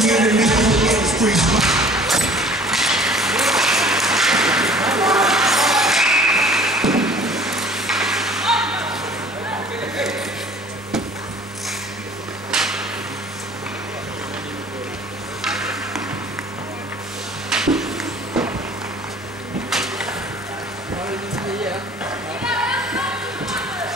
singing in the streets.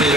4-4.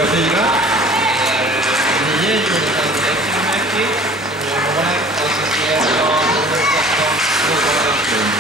9, Jonathan Lekimäki. Målet assisteras av nummer 13, Johan Östlund.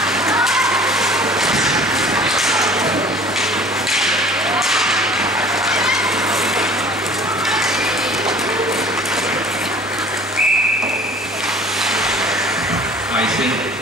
Icing.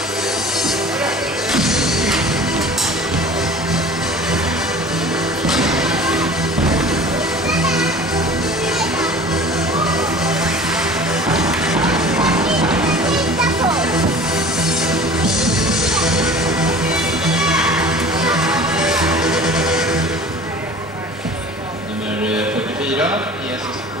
4. Jesus K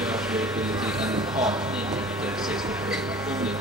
gör Fredrik till en hakning efter 67-optionen.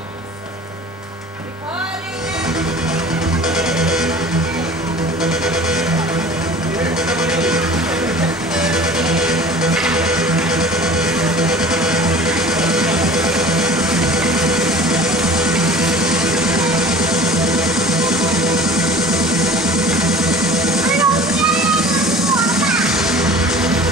Thank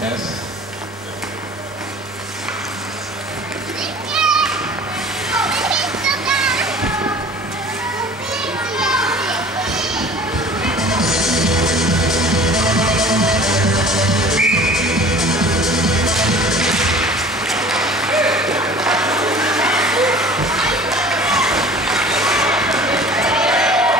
Yes.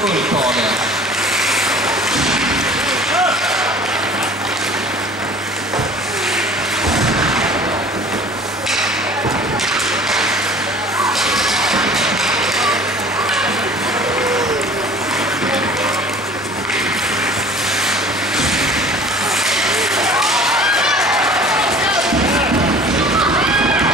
그러니 까,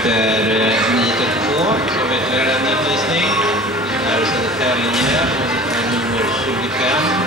Efter eh, 9.32 så har vi ytterligare en utvisning. Det är Södertälje och det är nummer 25.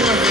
Russia.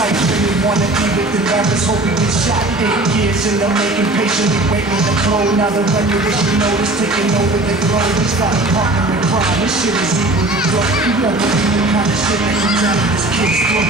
Type really wanna be with the nervous, hope he shot. Eight years in the making, patiently waiting to blow. Now the record is you notice taking over the globe. He's got a partner in crime. This shit is evil, you go. You won't believe the kind of shit that comes out of this kid's throat.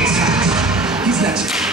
He's not just.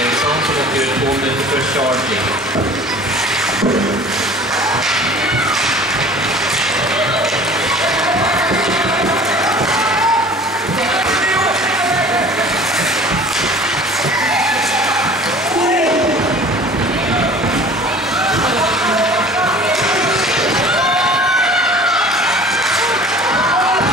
Eriksson, som åker ut två minuter för charging.